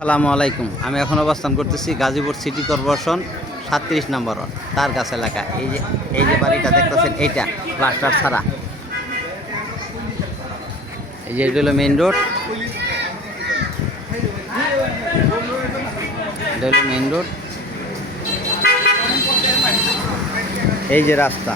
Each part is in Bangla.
আসসালামু আলাইকুম। আমি এখন অবস্থান করতেছি গাজীপুর সিটি কর্পোরেশন সাতত্রিশ নম্বর তার কাছ এলাকা। এই যে এই যে বাড়িটা দেখতেছেন, এইটা প্লাস্টার ছাড়া। এই যে এটা হলো মেইন রোড মেইন রোড এই যে রাস্তা,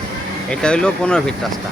এটা হইল পনেরো ফিট রাস্তা।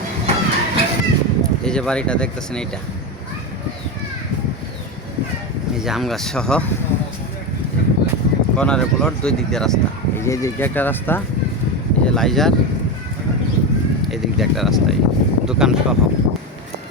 এই যে বাড়িটা দেখতেছেন, এইটা। এই যে আম গাছ সহ কর্নারে প্লট দুই দিক দিয়ে রাস্তা। এই যে এই দিক দিয়ে একটা রাস্তা, এই যে লাইজার, এদিক দিয়ে একটা রাস্তা, এই দোকান সহ।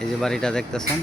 এই যে বাড়িটা দেখতেছেন,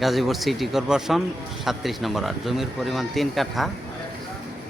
গাজীপুর সিটি কর্পোরেশন, সাতত্রিশ নম্বর আর জমির পরিমাণ তিন কাঠা,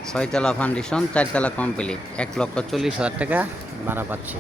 ছয়তলা ফাউন্ডেশন, চারতলা কমপ্লিট। এক লক্ষ চল্লিশ হাজার টাকা ভাড়া পাচ্ছি।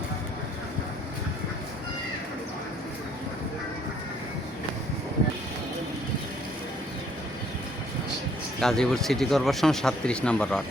গাজীপুর সিটি কর্পোরেশন সাতত্রিশ নম্বর রড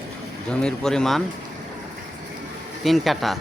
জমির পরিমাণ তিন কাঠা।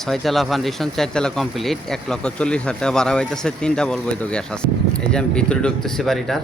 ছয়তলা ফাউন্ডেশন চারতলা কমপ্লিট এক লক্ষ চল্লিশ হাজার টাকা বাড়া হইতেছে তিনটা বল বৈধ গ্যাস আছে। এই যে আমি ভিতরে ঢুকতেছি বাড়িটার।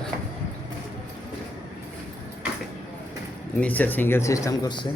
নিচে সিঙ্গেল সিস্টেম করছে।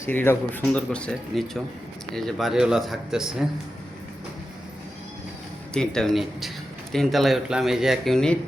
সিঁড়িটাও খুব সুন্দর করছে, নিচু। এই যে বাড়িওয়ালা থাকতেছে। তিনটা ইউনিট তিনতলায় উঠলাম, এই যে এক ইউনিট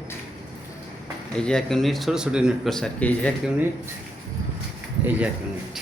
এই যে এক ইউনিট ছোটো ছোটো ইউনিট করছে আর কি। এই যে এক ইউনিট এই যে এক ইউনিট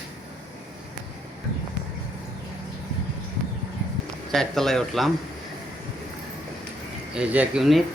চারতলায় উঠলাম। এই যে এক ইউনিট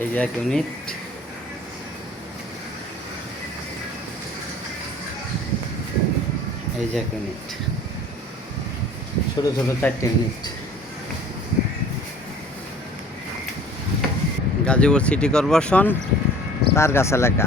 এই যে এক ইউনিট এই যে এক ইউনিট ছোটো ছোটো চারটে ইউনিট গাজীপুর সিটি কর্পোরেশন, তার গাছ এলাকা।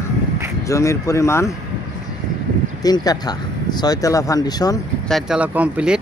জমির পরিমাণ তিন কাঠা, ছয়তলা ফাউন্ডেশন চারতলা কমপ্লিট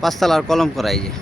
পাঁচতলার কলম করাই। যে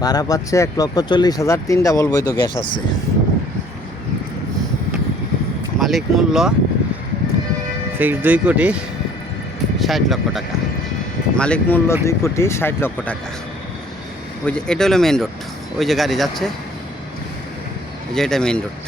ভাড়া পাচ্ছে এক লক্ষ চল্লিশ হাজার, তিন ডাবল বৈধ গ্যাস আছে। মালিক মূল্য ফিক্স দুই কোটি ষাট লক্ষ টাকা। মালিক মূল্য দুই কোটি ষাট লক্ষ টাকা। ওই যে এটা হলো মেন রোড ওই যে গাড়ি যাচ্ছে। এই যে এটা মেন রোড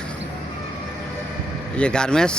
এই যে গার্মেন্টস,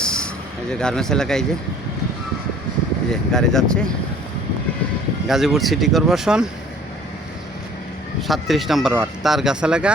এই যে গার্মেন্টস এলাকা এই যে। এই যে গাড়ি যাচ্ছে। গাজীপুর সিটি কর্পোরেশন সাতত্রিশ নম্বর ওয়ার্ড তার গাছ এলাকা,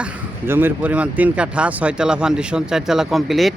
জমির পরিমাণ তিন কাঠা, ছয়তলা ফাউন্ডেশন চারতলা কমপ্লিট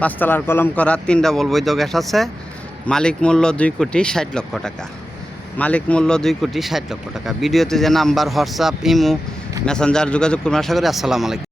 পাঁচতলার কলম করা তিন ডাবল বৈধ গ্যাস আছে। মালিক মূল্য দুই কোটি ষাট লক্ষ টাকা। মালিক মূল্য দুই কোটি ষাট লক্ষ টাকা। ভিডিওতে যে নাম্বার, হোয়াটসঅ্যাপ, ইমো মেসেঞ্জার যোগাযোগ করুন। আশা করি আসসালামু আলাইকুম।